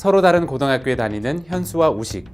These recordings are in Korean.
서로 다른 고등학교에 다니는 현수와 우식.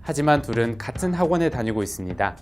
하지만 둘은 같은 학원에 다니고 있습니다.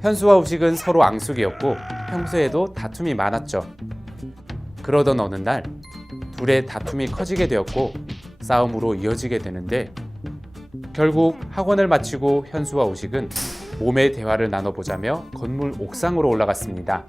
현수와 우식은 서로 앙숙이었고 평소에도 다툼이 많았죠. 그러던 어느 날 둘의 다툼이 커지게 되었고 싸움으로 이어지게 되는데 결국 학원을 마치고 현수와 우식은 몸의 대화를 나눠보자며 건물 옥상으로 올라갔습니다.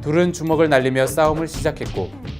둘은 주먹을 날리며 싸움을 시작했고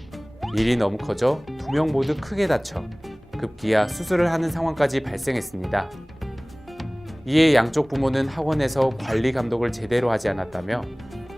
일이 너무 커져 두 명 모두 크게 다쳐 급기야 수술을 하는 상황까지 발생했습니다. 이에 양쪽 부모는 학원에서 관리 감독을 제대로 하지 않았다며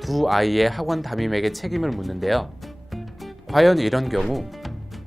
두 아이의 학원 담임에게 책임을 묻는데요. 과연 이런 경우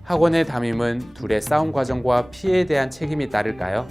학원의 담임은 둘의 싸움 과정과 피해에 대한 책임이 따를까요?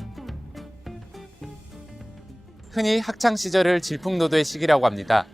흔히 학창 시절을 질풍노도의 시기라고 합니다.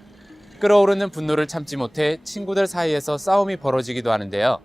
끓어오르는 분노를 참지 못해 친구들 사이에서 싸움이 벌어지기도 하는데요.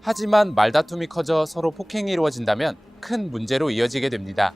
하지만 말다툼이 커져 서로 폭행이 이루어진다면 큰 문제로 이어지게 됩니다.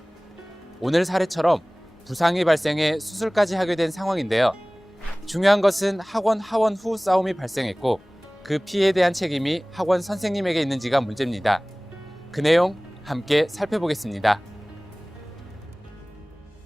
오늘 사례처럼 부상이 발생해 수술까지 하게 된 상황인데요. 중요한 것은 학원 하원 후 싸움이 발생했고 그 피해에 대한 책임이 학원 선생님에게 있는지가 문제입니다. 그 내용 함께 살펴보겠습니다.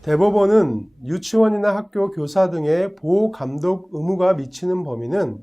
대법원은 유치원이나 학교 교사 등의 보호 감독 의무가 미치는 범위는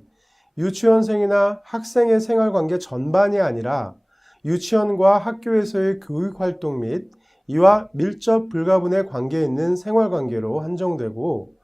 유치원생이나 학생의 생활관계 전반이 아니라 유치원과 학교에서의 교육활동 및 이와 밀접 불가분의 관계에 있는 생활관계로 한정되고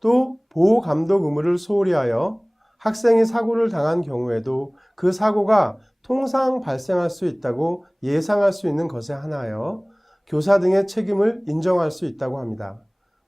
또 보호 감독 의무를 소홀히 하여 학생이 사고를 당한 경우에도 그 사고가 통상 발생할 수 있다고 예상할 수 있는 것에 한하여 교사 등의 책임을 인정할 수 있다고 합니다.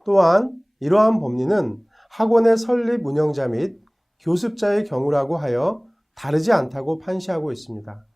또한 이러한 법리는 학원의 설립 운영자 및 교습자의 경우라고 하여 다르지 않다고 판시하고 있습니다.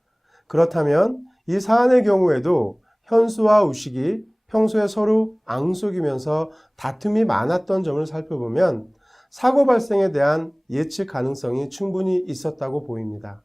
그렇다면 이 사안의 경우에도 현수와 우식이 평소에 서로 앙숙이면서 다툼이 많았던 점을 살펴보면 사고 발생에 대한 예측 가능성이 충분히 있었다고 보입니다.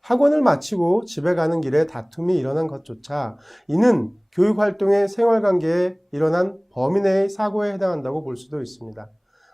학원을 마치고 집에 가는 길에 다툼이 일어난 것조차 이는 교육활동의 생활관계에 일어난 범위 내의 사고에 해당한다고 볼 수도 있습니다.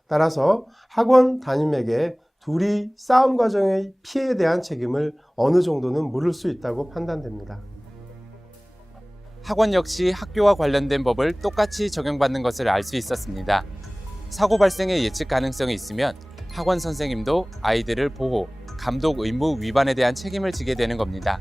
따라서 학원 담임에게 둘이 싸움 과정의 피해에 대한 책임을 어느 정도는 물을 수 있다고 판단됩니다. 학원 역시 학교와 관련된 법을 똑같이 적용받는 것을 알 수 있었습니다. 사고 발생의 예측 가능성이 있으면 학원 선생님도 아이들을 보호, 감독 의무 위반에 대한 책임을 지게 되는 겁니다.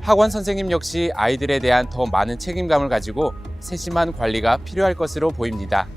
학원 선생님 역시 아이들에 대한 더 많은 책임감을 가지고 세심한 관리가 필요할 것으로 보입니다.